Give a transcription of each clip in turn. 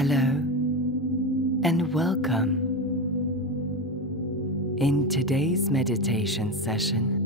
Hello and welcome. In today's meditation session,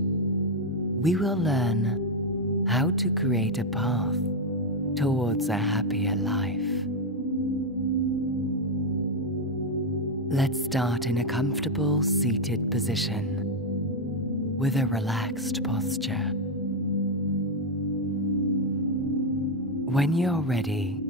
we will learn how to create a path towards a happier life. Let's start in a comfortable seated position with a relaxed posture. When you're ready,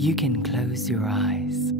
you can close your eyes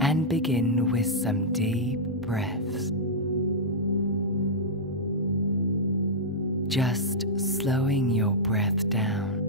and begin with some deep breaths. Just slowing your breath down,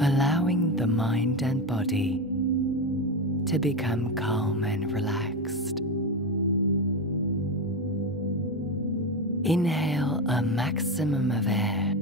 allowing the mind and body to become calm and relaxed. Inhale a maximum of air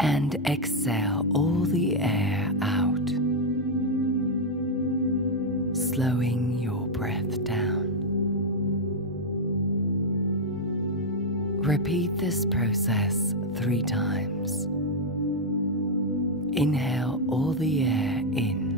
and exhale all the air out, slowing your breath down. Repeat this process three times. Inhale all the air in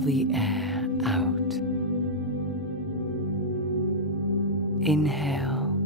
the air out. Inhale,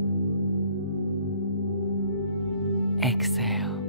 exhale.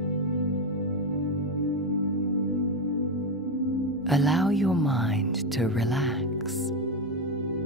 Allow your mind to relax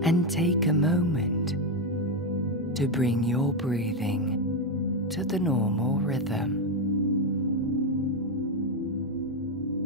and take a moment to bring your breathing to the normal rhythm.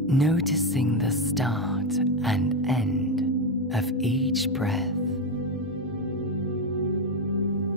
Noticing the start and end of each breath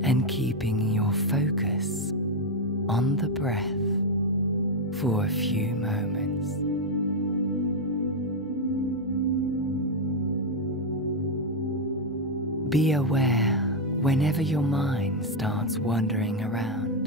and keeping your focus on the breath for a few moments. Be aware whenever your mind starts wandering around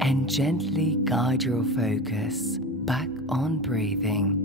and gently guide your focus back on breathing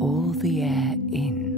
all the air in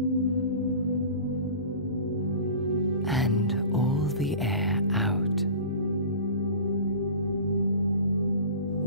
and all the air out.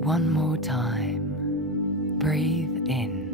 One more time, breathe in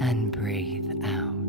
and breathe out.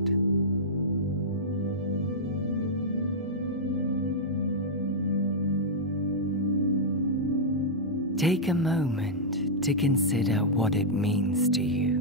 Take a moment to consider what it means to you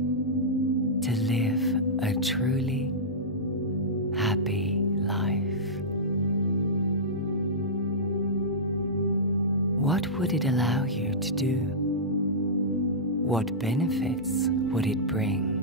to live a truly happy life. What would it allow you to do? What benefits would it bring?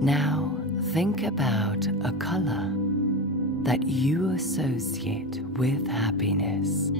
Now think about a color that you associate with happiness.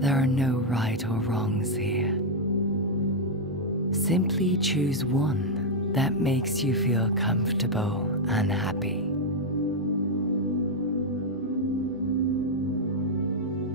There are no right or wrongs here. Simply choose one that makes you feel comfortable and happy.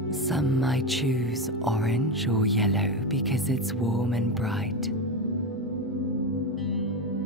Some might choose orange or yellow because it's warm and bright.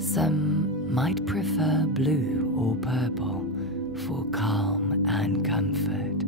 Some might prefer blue or purple for calm and comfort.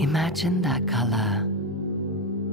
Imagine that color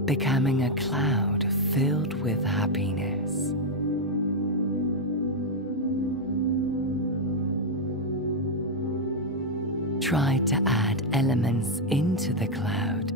becoming a cloud filled with happiness. Try to add elements into the cloud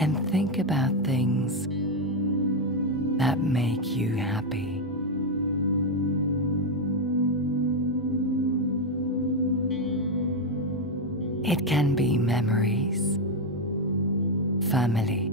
and think about things that make you happy. It can be memories, family,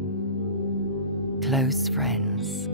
close friends,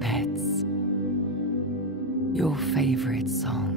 pets, your favorite song,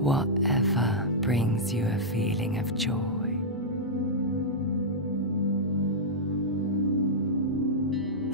whatever brings you a feeling of joy.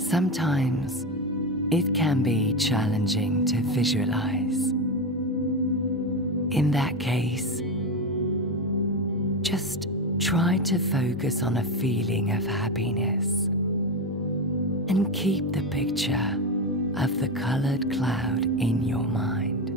Sometimes it can be challenging to visualize. In that case, just try to focus on a feeling of happiness and keep the picture of the colored cloud in your mind.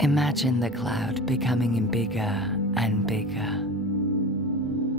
Imagine the cloud becoming bigger and bigger,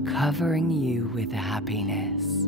covering you with happiness.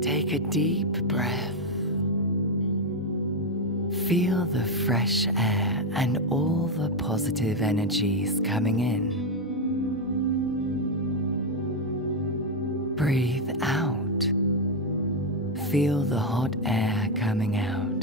Take a deep breath. Feel the fresh air and all the positive energies coming in. Breathe out. Feel the hot air coming out.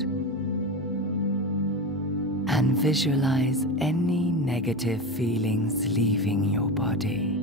And visualize any negative feelings leaving your body.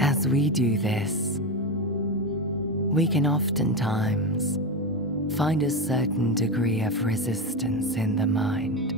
As we do this, we can oftentimes find a certain degree of resistance in the mind.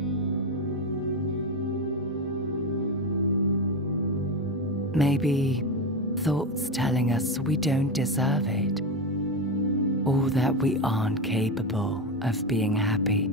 Maybe thoughts telling us we don't deserve it, or that we aren't capable of being happy.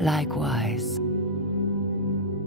Likewise,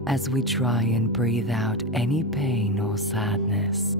as we try and breathe out any pain or sadness,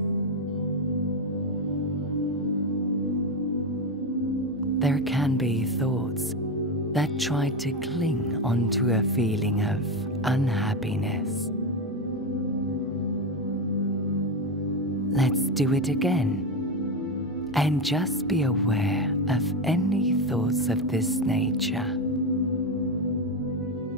there can be thoughts that try to cling onto a feeling of unhappiness. Let's do it again and just be aware of any thoughts of this nature.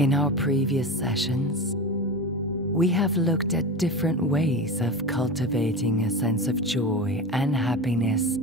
In our previous sessions, we have looked at different ways of cultivating a sense of joy and happiness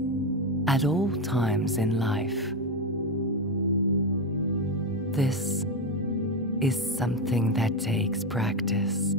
at all times in life. This is something that takes practice.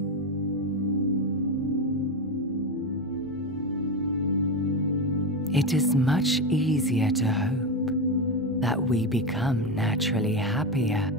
It is much easier to hope that we become naturally happier.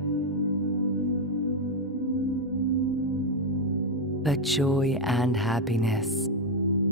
But joy and happiness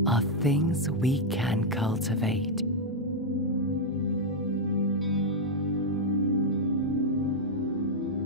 are things we can cultivate.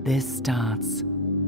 This starts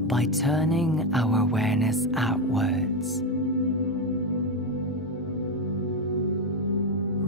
by turning our awareness outwards.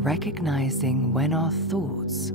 Recognizing when our thoughts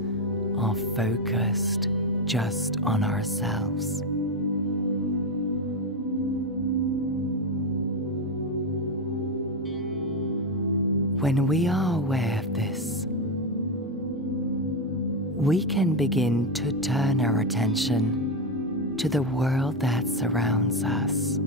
are focused just on ourselves. When we are aware of this, we can begin to turn our attention to the world that surrounds us.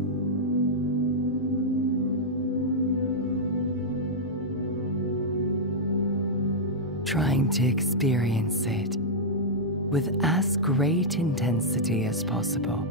Trying to experience it with as great intensity as possible.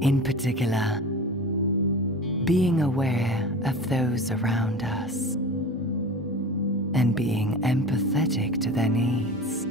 In particular, being aware of those around us and being empathetic to their needs.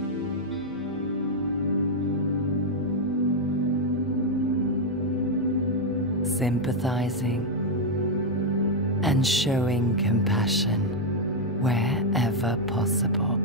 Sympathizing and showing compassion wherever possible.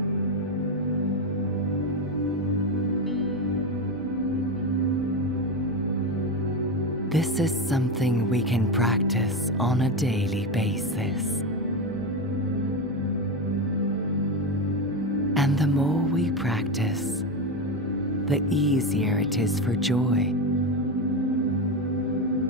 This is something we can practice on a daily basis. And the more we practice, the easier it is for joy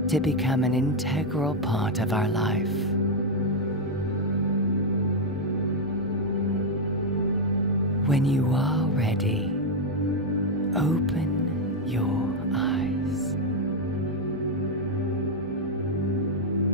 to become an integral part of our life. When you are ready, open your eyes.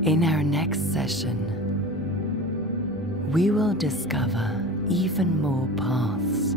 In our next session, we will discover even more paths.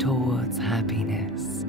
towards happiness.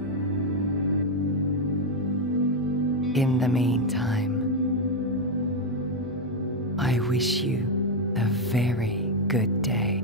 In the meantime, I wish you a very good day.